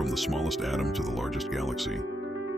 From the smallest atom to the largest galaxy,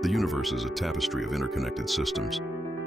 the universe is a tapestry of interconnected systems,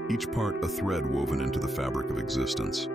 each part a thread woven into the fabric of existence.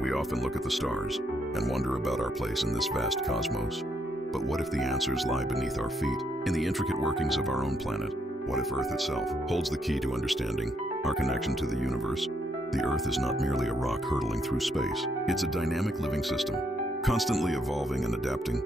We often look at the stars and wonder about our place in this vast cosmos. But what if the answers lie beneath our feet, in the intricate workings of our own planet? What if Earth itself holds the key to understanding our connection to the universe? The Earth is not merely a rock hurtling through space. It's a dynamic living system, constantly evolving and adapting.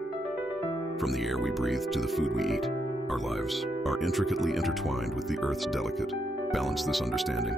From the air we breathe to the food we eat, our lives are intricately intertwined with the Earth's delicate. Balance this understanding.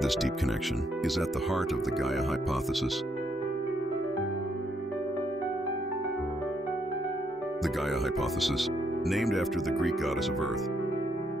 This deep connection is at the heart of the Gaia hypothesis. The Gaia hypothesis, named after the Greek goddess of Earth,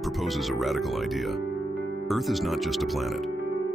proposes a radical idea. Earth is not just a planet,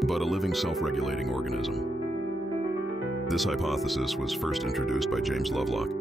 but a living self-regulating organism. This hypothesis was first introduced by James Lovelock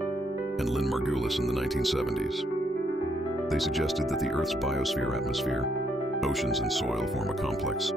and Lynn Margulis in the 1970s. They suggested that the Earth's biosphere atmosphere, oceans and soil form a complex,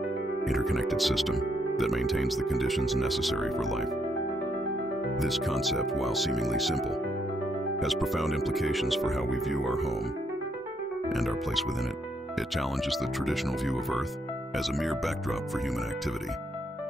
interconnected system that maintains the conditions necessary for life. This concept, while seemingly simple, has profound implications for how we view our home and our place within it. It challenges the traditional view of Earth as a mere backdrop for human activity,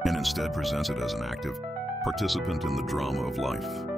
and instead presents it as an active participant in the drama of life.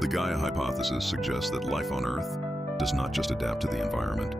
The Gaia hypothesis suggests that life on Earth does not just adapt to the environment,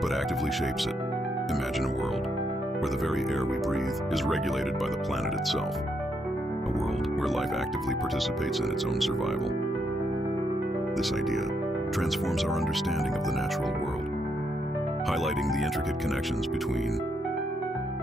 but actively shapes it. Imagine a world where the very air we breathe is regulated by the planet itself. A world where life actively participates in its own survival. This idea transforms our understanding of the natural world, highlighting the intricate connections between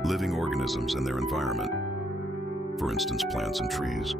living organisms and their environment. For instance, plants and trees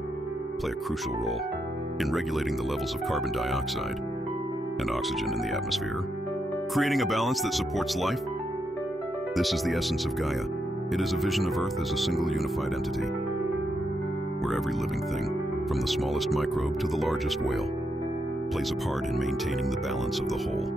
play a crucial role in regulating the levels of carbon dioxide and oxygen in the atmosphere, creating a balance that supports life. This is the essence of Gaia. It is a vision of Earth as a single unified entity, where every living thing, from the smallest microbe to the largest whale, plays a part in maintaining the balance of the whole.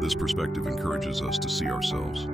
This perspective encourages us to see ourselves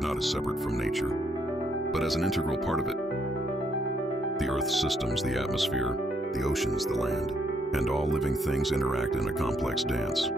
not as separate from nature, but as an integral part of it. The Earth's systems, the atmosphere, the oceans, the land, and all living things interact in a complex dance,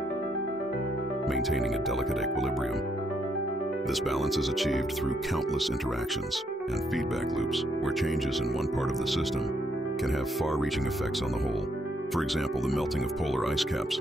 maintaining a delicate equilibrium. This balance is achieved through countless interactions and feedback loops where changes in one part of the system can have far-reaching effects on the whole. For example, the melting of polar ice caps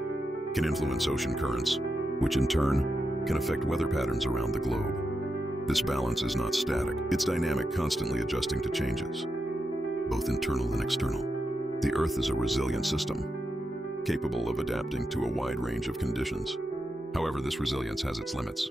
can influence ocean currents, which in turn can affect weather patterns around the globe. This balance is not static, it's dynamic, constantly adjusting to changes, both internal and external. The Earth is a resilient system, capable of adapting to a wide range of conditions. However, this resilience has its limits.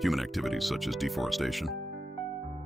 Human activities such as deforestation,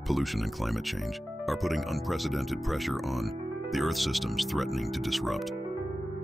pollution and climate change are putting unprecedented pressure on the Earth systems threatening to disrupt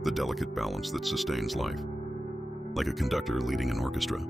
the delicate balance that sustains life. Like a conductor leading an orchestra,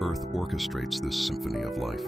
Earth orchestrates this symphony of life,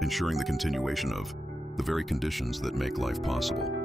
ensuring the continuation of the very conditions that make life possible.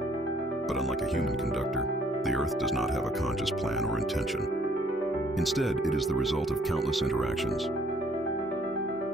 But unlike a human conductor, the Earth does not have a conscious plan or intention. Instead, it is the result of countless interactions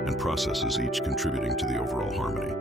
and processes each contributing to the overall harmony.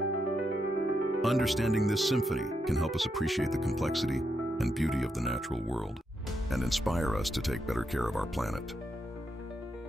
Understanding this symphony can help us appreciate the complexity and beauty of the natural world and inspire us to take better care of our planet.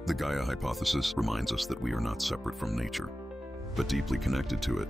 The Gaia hypothesis reminds us that we are not separate from nature, but deeply connected to it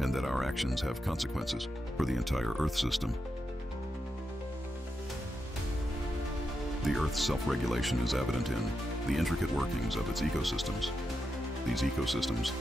and that our actions have consequences for the entire Earth system. The Earth's self-regulation is evident in the intricate workings of its ecosystems. These ecosystems,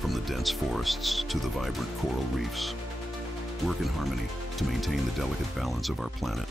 from the dense forests to the vibrant coral reefs, work in harmony to maintain the delicate balance of our planet.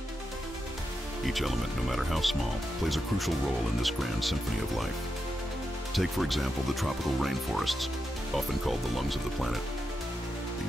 Each element, no matter how small, plays a crucial role in this grand symphony of life. Take, for example, the tropical rainforests, often called the lungs of the planet.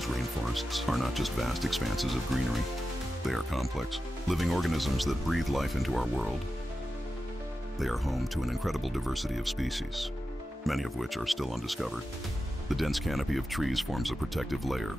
Rainforests are not just vast expanses of greenery. They are complex, living organisms that breathe life into our world. They are home to an incredible diversity of species, many of which are still undiscovered. The dense canopy of trees forms a protective layer,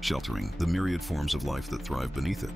sheltering the myriad forms of life that thrive beneath it.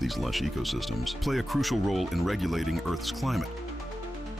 These lush ecosystems play a crucial role in regulating Earth's climate.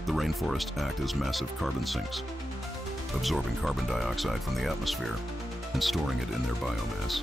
The rainforests act as massive carbon sinks, absorbing carbon dioxide from the atmosphere and storing it in their biomass.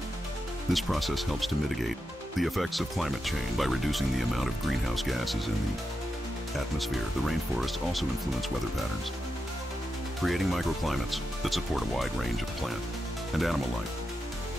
This process helps to mitigate The effects of climate change by reducing the amount of greenhouse gases in the atmosphere. The rainforests also influence weather patterns, creating microclimates that support a wide range of plant and animal life.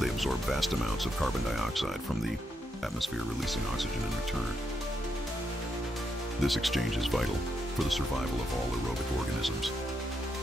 They absorb vast amounts of carbon dioxide from the atmosphere, releasing oxygen in return. This exchange is vital for the survival of all aerobic organisms,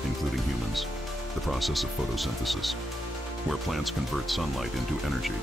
including humans. The process of photosynthesis, where plants convert sunlight into energy,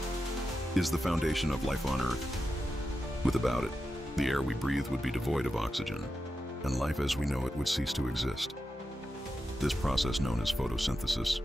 is the foundation of life on Earth. Without it, the air we breathe would be devoid of oxygen, and life as we know it would cease to exist. This process, known as photosynthesis,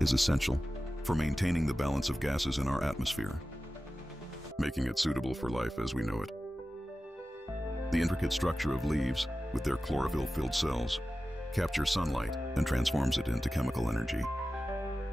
is essential for maintaining the balance of gases in our atmosphere, making it suitable for life as we know it. The intricate structure of leaves, with their chlorophyll-filled cells, captures sunlight and transforms it into chemical energy.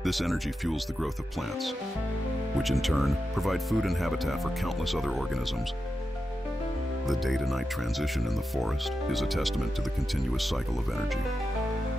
This energy fuels the growth of plants, which in turn provide food and habitat for countless other organisms. The day-to-night transition in the forest is a testament to the continuous cycle of energy.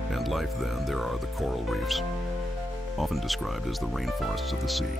And life then, there are the coral reefs, often described as the rainforests of the sea.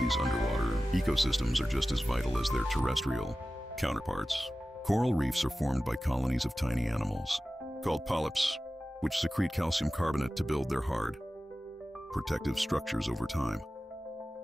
These underwater ecosystems are just as vital as their terrestrial counterparts. Coral reefs are formed by colonies of tiny animals, called polyps, which secrete calcium carbonate to build their hard, protective structures over time.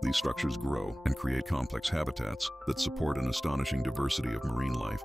These structures grow and create complex habitats that support an astonishing diversity of marine life.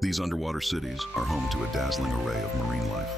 These underwater cities are home to a dazzling array of marine life,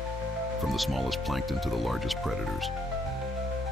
from the smallest plankton to the largest predators.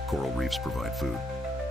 Coral reefs provide food,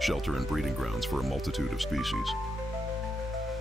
shelter and breeding grounds for a multitude of species.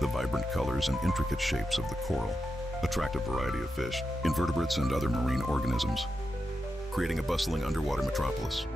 The vibrant colors and intricate shapes of the coral attract a variety of fish, invertebrates, and other marine organisms, creating a bustling underwater metropolis.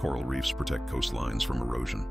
Coral reefs protect coastlines from erosion,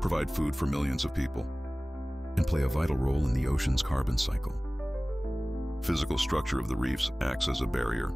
provide food for millions of people, and play a vital role in the ocean's carbon cycle. Physical structure of the reefs acts as a barrier,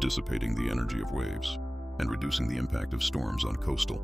dissipating the energy of waves and reducing the impact of storms on coastal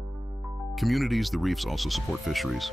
communities. The reefs also support fisheries,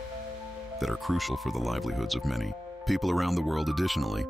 that are crucial for the livelihoods of many people around the world. Additionally,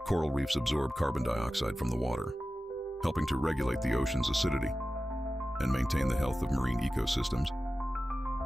coral reefs absorb carbon dioxide from the water, helping to regulate the ocean's acidity and maintain the health of marine ecosystems.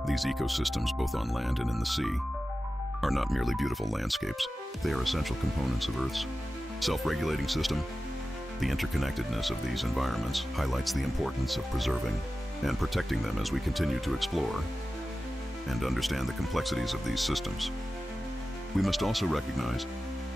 These ecosystems, both on land and in the sea, are not merely beautiful landscapes. They are essential components of Earth's self-regulating system. The interconnectedness of these environments highlights the importance of preserving and protecting them as we continue to explore and understand the complexities of these systems. We must also recognize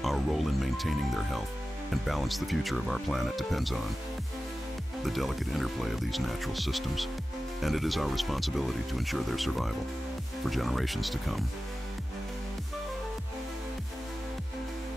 our role in maintaining their health and balance the future of our planet depends on the delicate interplay of these natural systems, and it is our responsibility to ensure their survival for generations to come.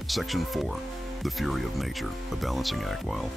Section 4. The Fury of Nature, a balancing act while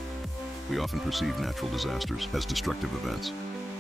we often perceive natural disasters as destructive events.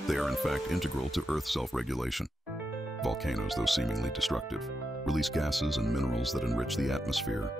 They are in fact integral to Earth's self-regulation. Volcanoes, though seemingly destructive, release gases and minerals that enrich the atmosphere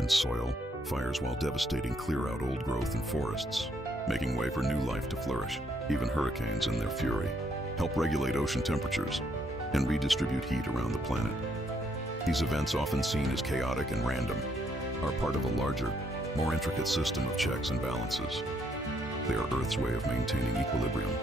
and soil, fires while devastating clear out old growth and forests, making way for new life to flourish. Even hurricanes in their fury help regulate ocean temperatures and redistribute heat around the planet. These events, often seen as chaotic and random, are part of a larger, more intricate system of checks and balances. They are Earth's way of maintaining equilibrium,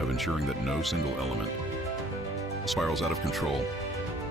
of ensuring that no single element spirals out of control,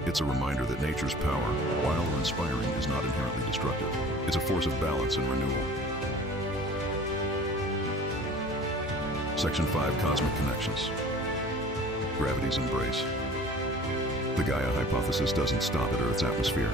it's a reminder that nature's power, while inspiring, is not inherently destructive. It's a force of balance and renewal. Section 5 Cosmic Connections Gravity's Embrace The Gaia hypothesis doesn't stop at Earth's atmosphere.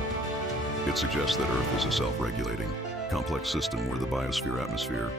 It suggests that Earth is a self-regulating, complex system where the biosphere atmosphere,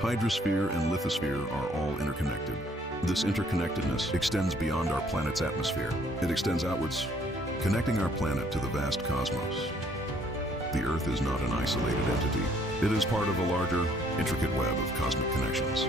hydrosphere, and lithosphere are all interconnected. This interconnectedness extends beyond our planet's atmosphere. It extends outwards, connecting our planet to the vast cosmos. The Earth is not an isolated entity. It is part of a larger, intricate web of cosmic connections.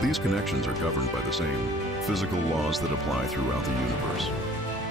These connections are governed by the same physical laws that apply throughout the universe.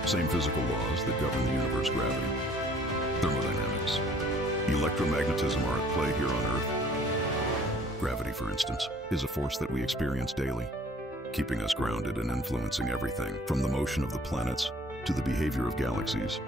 Same physical laws that govern the universe gravity, thermodynamics, electromagnetism are at play here on Earth. Gravity, for instance, is a force that we experience daily keeping us grounded and influencing everything from the motion of the planets to the behavior of galaxies.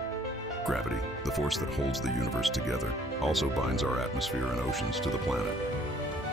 Gravity, the force that holds the universe together, also binds our atmosphere and oceans to the planet.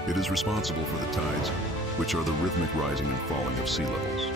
It is responsible for the tides, which are the rhythmic rising and falling of sea levels,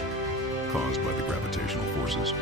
caused by the gravitational forces.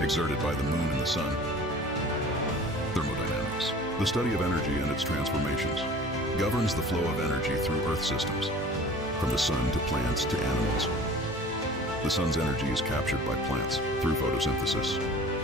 exerted by the moon and the sun. Thermodynamics, the study of energy and its transformations, governs the flow of energy through Earth systems, from the sun to plants to animals. The sun's energy is captured by plants through photosynthesis,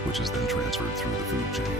which is then transferred through the food chain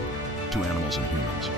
to animals and humans.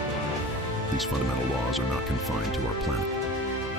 These fundamental laws are not confined to our planet.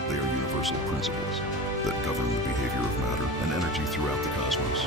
They are universal principles that govern the behavior of matter and energy throughout the cosmos.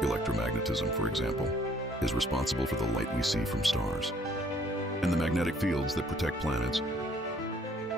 Electromagnetism, for example, is responsible for the light we see from stars and the magnetic fields that protect planets.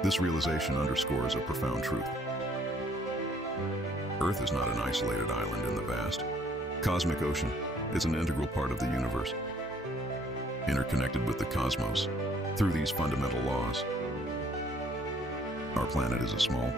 This realization underscores a profound truth. Earth is not an isolated island in the vast. Cosmic ocean is an integral part of the universe, interconnected with the cosmos through these fundamental laws. Our planet is a small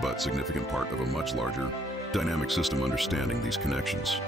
but significant part of a much larger, dynamic system understanding these connections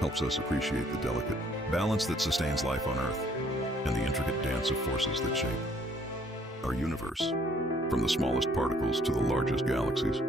helps us appreciate the delicate balance that sustains life on Earth and the intricate dance of forces that shape our universe. From the smallest particles to the largest galaxies,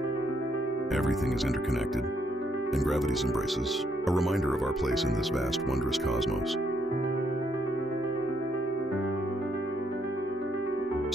everything is interconnected, and gravity's embraces a reminder of our place in this vast, wondrous cosmos.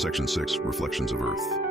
Section 6, Reflections of Earth.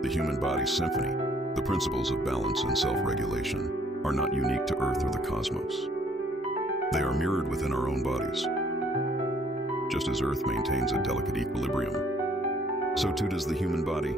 The human body's symphony, the principles of balance and self-regulation, are not unique to Earth or the cosmos. They are mirrored within our own bodies. Just as Earth maintains a delicate equilibrium, so too does the human body.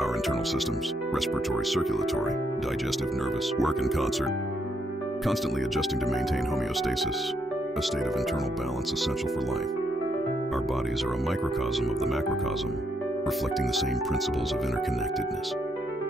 Our internal systems, respiratory, circulatory, digestive, nervous, work in concert, constantly adjusting to maintain homeostasis, a state of internal balance essential for life. Our bodies are a microcosm of the macrocosm, reflecting the same principles of interconnectedness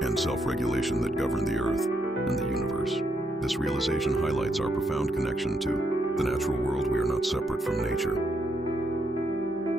and self-regulation that govern the Earth and the universe. This realization highlights our profound connection to the natural world. We are not separate from nature.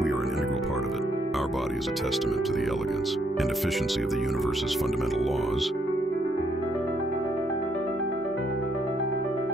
We are an integral part of it. Our body is a testament to the elegance and efficiency of the universe's fundamental laws.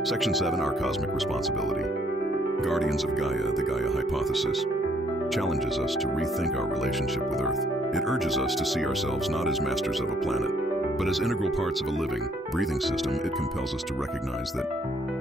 Section 7, Our Cosmic Responsibility. Guardians of Gaia, the Gaia Hypothesis, challenges us to rethink our relationship with Earth. It urges us to see ourselves not as masters of a planet, but as integral parts of a living, breathing system. It compels us to recognize that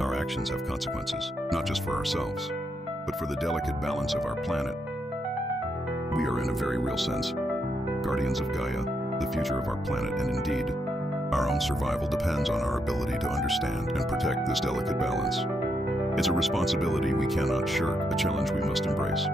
our actions have consequences, not just for ourselves, but for the delicate balance of our planet. We are, in a very real sense, guardians of Gaia, the future of our planet, and indeed, our own survival depends on our ability to understand and protect this delicate balance. It's a responsibility we cannot shirk, a challenge we must embrace.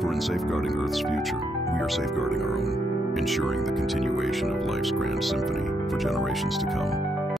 For in safeguarding Earth's future, we are safeguarding our own, ensuring the continuation of life's grand symphony for generations to come.